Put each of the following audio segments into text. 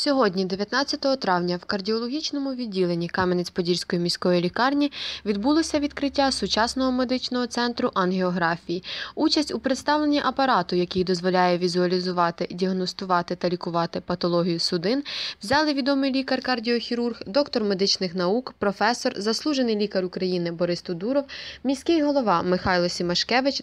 Сьогодні, 19 травня, в кардіологічному відділенні Кам'янець-Подільської міської лікарні відбулося відкриття сучасного медичного центру ангіографії. Участь у представленні апарату, який дозволяє візуалізувати, діагностувати та лікувати патологію судин, взяли відомий лікар-кардіохірург, доктор медичних наук, професор, заслужений лікар України Борис Тудуров, міський голова Михайло Сімашкевич,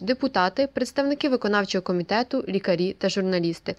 депутати, представники виконавчого комітету, лікарі та журналісти.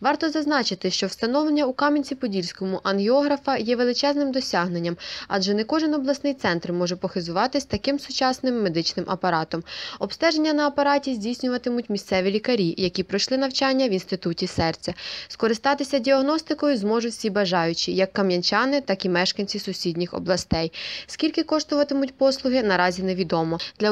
Варто зазначити, що встановлення у Кам'янці-Подільському ангіографа є величезним досягненням, адже не кожен обласний центр може похизуватись таким сучасним медичним апаратом. Обстеження на апараті здійснюватимуть місцеві лікарі, які пройшли навчання в інституті серця. Скористатися діагностикою зможуть всі бажаючі, як кам'янчани, так і мешканці сусідніх областей. Скільки коштуватимуть послуги, наразі невідомо. Для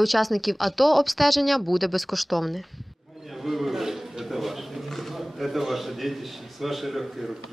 учасників АТО обстеження буде безкоштовне. Вы, вы, вы, это ваше. Это ваше детище с вашей легкой руки.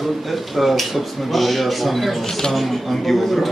Это, собственно говоря, сам, сам ангиограф,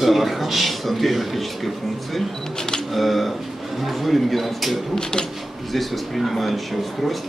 да, с ангиографической функцией. Э, Внизу рентгеновская трубка, здесь воспринимающее устройство.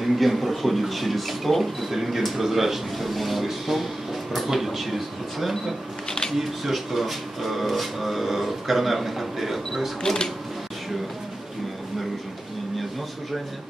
Рентген проходит через стол, это рентген прозрачный карбоновый стол, проходит через пациента. И все, что э, э, в коронарных артериях происходит, еще мы обнаружим не одно сужение.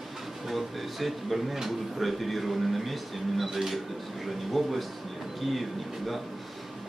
Вот, и все эти больные будут прооперированы на месте, им не надо ехать уже ни в область, ни в Киев, никуда.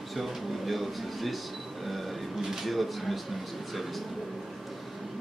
Все будет делаться здесь э, и будет делаться местными специалистами.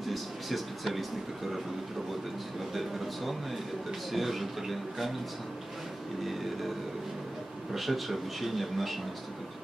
Здесь все специалисты, которые будут работать в операционной, это все жители Каменца и э, прошедшие обучение в нашем институте.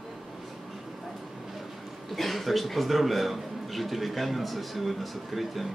Так что поздравляю жителей Каменца сегодня с открытием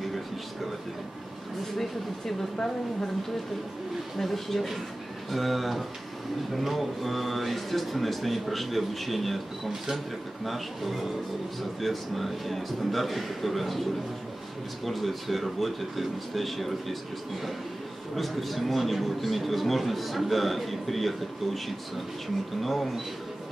географического отделения За своїх фахівців ви впевнені, гарантуєте найвищу якість? Э, Ну, э, естественно, если они прошли обучение в таком центре, как наш, то, соответственно, и стандарты, которые они будут использовать в своей работе, это настоящие европейские стандарты. Плюс ко всему они будут иметь возможность всегда и приехать поучиться чему-то новому.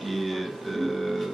И э,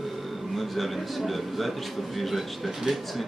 мы взяли на себя обязательство приезжать читать лекции.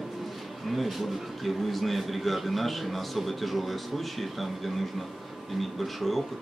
Ну и будут такие выездные бригады наши на особо тяжелые случаи, там, где нужно иметь большой опыт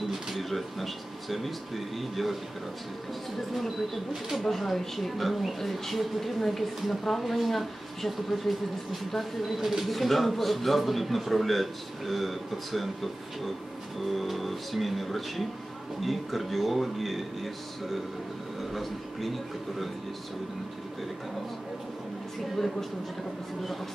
будут приезжать наши специалисты и делать операции здесь. Сюди зможе прийти будь-хто бажаючий. Да. Ну, е, чи потрібно якесь направлення? Спочатку пройти з консультації з лікарів. Яким Сюда, чином ви- сюда будут направлять э, пациентов э, э, семейные врачи и кардиологи из э, разных клиник, которые есть сегодня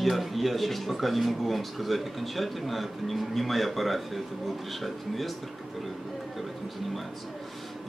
Я, я сейчас пока не могу вам сказать окончательно, это не, не моя парафия, это будет решать инвестор, который, который этим занимается.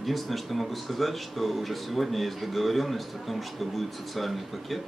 Единственное, что могу сказать, что уже сегодня есть договоренность о том, что будет социальный пакет.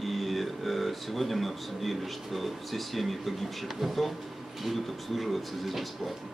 И э, сегодня мы обсудили, что все семьи погибших в АТО будут обслуживаться здесь бесплатно.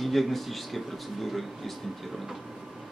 И диагностические процедуры, и стентирование.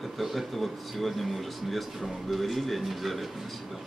Это, это вот сегодня мы уже с инвестором обговорили, они взяли это на себя.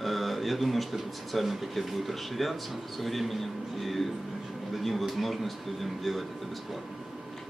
Э, Я думаю, что этот социальный пакет будет расширяться со временем и дадим возможность людям делать это бесплатно.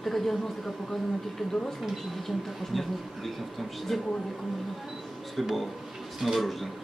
Така діагностика показана тільки дорослим чи дітям також Нет, можна? детям в том З числе. якого віку можна? С любого, с новорожденных.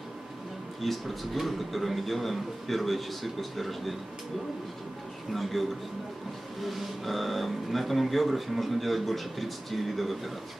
Есть процедуры, которые мы делаем в первые часы после рождения на ангиографе. на таком. Э, На этом ангиографе можно делать больше 30 видов операций.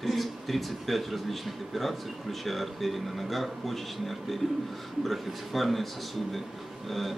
30 35 различных операций, включая артерии на ногах, почечные артерии, брахиоцефальные сосуды, э,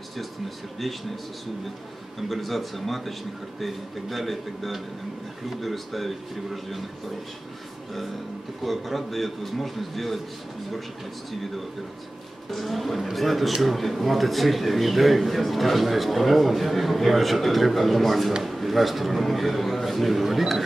естественно, сердечные сосуды, эмболизация маточных артерий и так далее, и так далее. Клюдеры ставить при врожденных пороках. Э, Такой аппарат дает возможность делать больше 30 видов операций. Знаєте, що мати цих ідей до спрямовано, маючи підтримку нормального інвестора змінного лікаря,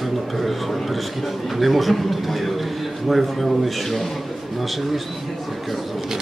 певно, пере- перешкід не може бути таким. Тому я впевнений, що наше місто, яке завжди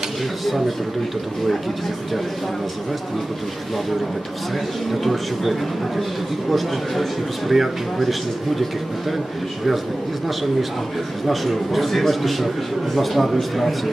самі передають до того, які тільки хочуть нас завести, ми будемо владою робити все для того, щоб витягнути і кошти, і посприяти вирішенню будь-яких питань, пов'язаних і з нашим містом, з нашою областю. Ви Бачите, що обласна адміністрація,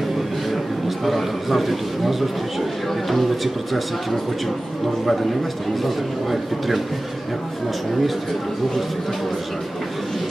обласна рада завжди йдуть на зустріч, і тому ці процеси, які ми хочемо нововведення вести, вони завжди мають підтримку як в нашому місті, так і в області, так і в державі.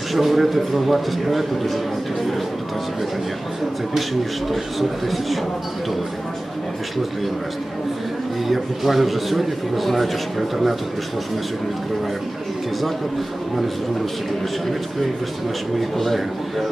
Якщо говорити про вартість проєкту, дуже багато запитання, це більше ніж 300 тисяч доларів. Обійшлось для інвестора. І я буквально вже сьогодні, коли знаючи, що по інтернету прийшло, що ми сьогодні відкриваємо такий заклад, у мене звернулися з Чернівецької області, наші мої колеги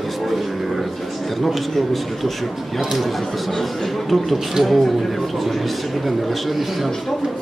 із е, Тернопільської області, для того, щоб як ми записали. Тобто обслуговування на місці буде не лише містян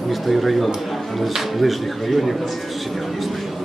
міста і району, але з ближніх районів сусідніх областей.